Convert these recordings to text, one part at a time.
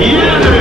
Yeah.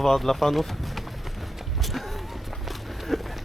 Słowa dla fanów.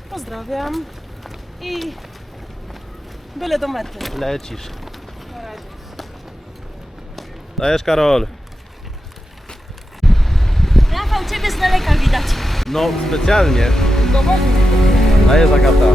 Pozdrawiam i byle do mety. Lecisz. Dajesz Karol. Rafał, ciebie z daleka widać. No, specjalnie. Dowodzi. Dajesz Agata.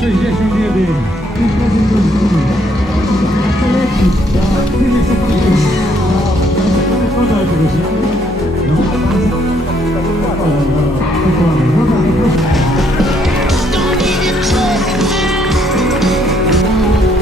61.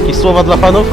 Jakieś słowa dla fanów?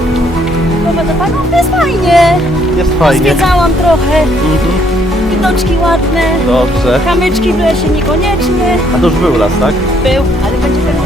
Słowa do panów, to jest fajnie. Jest fajnie. Zwiedzałam trochę. Mhm. Widoczki ładne. Dobrze. Kamyczki w lesie niekoniecznie. A to już był las, tak? Był, ale będzie pewnie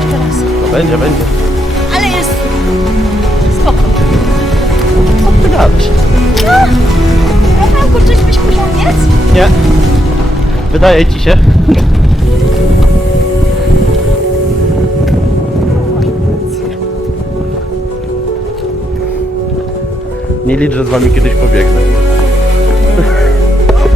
będzie, będzie. Ale jest spoko. Co ty gadasz? Rafałku, coś byś musiał mieć? Nie. Wydaje ci się. Nie licz, że z wami kiedyś pobiegnę.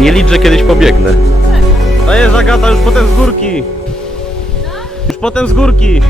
Nie licz, że kiedyś pobiegnę. Dajesz Agata, już potem z górki. Potem z górki.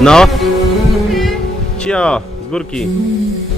No. Cio, z górki.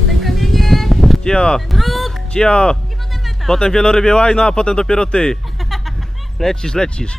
Ten kamienie, Cio, cio. i potem meta. Potem wielorybie łajno, a potem dopiero ty. Lecisz, lecisz.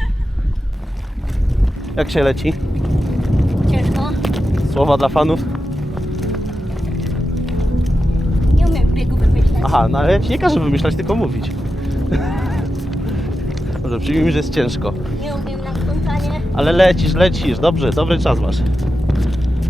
Jak się leci? Ciężko. Słowa dla fanów? Nie umiem biegu wymyślać. Aha, no ale ja ci nie każę wymyślać, tylko mówić. Dobrze, przyjmijmy, że jest ciężko. Nie umiem Ale lecisz, lecisz, dobrze, dobry czas masz.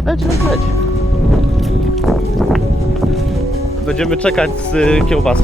Leć, leć, leć. Będziemy czekać z y, kiełbasą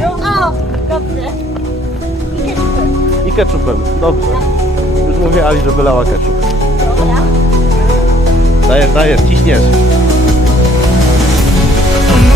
No, o, dobrze. I ketchupem. i ketchupem. Dobrze. Już mówię Ali, żeby lała ketchup. Dobra. Dajesz, dajesz, ciśniesz.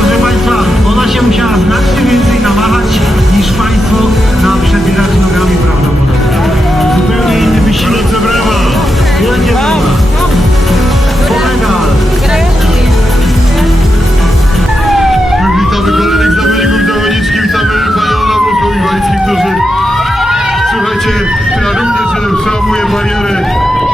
Proszę Państwa, ona się musiała znacznie więcej namachać niż Państwo na przebierać nogami prawdopodobnie.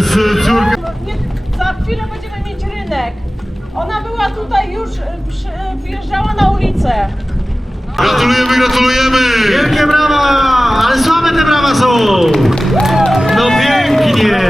E, z córką. Nie, za chwilę będziemy mieć rynek. Ona była tutaj już, e, przy, e, wjeżdżała na ulicę. Gratulujemy, gratulujemy! Wielkie brawa! Ale słabe te brawa są! No pięknie!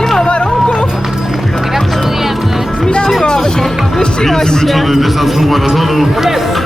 Nie ma warunków. Gratulujemy. Zmieściła się. Zmieściła Jest się. wyczony dystans półmaratonu. To jest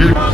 e,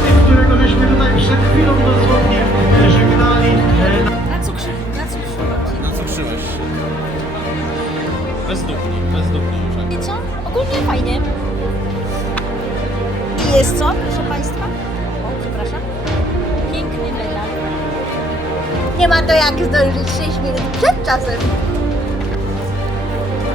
jest co, proszę Państwa? O, przepraszam. Piękny medal. Nie ma to jak zdążyć 6 minut przed czasem.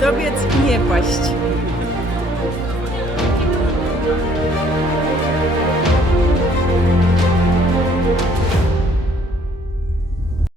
Dobiec i nie paść.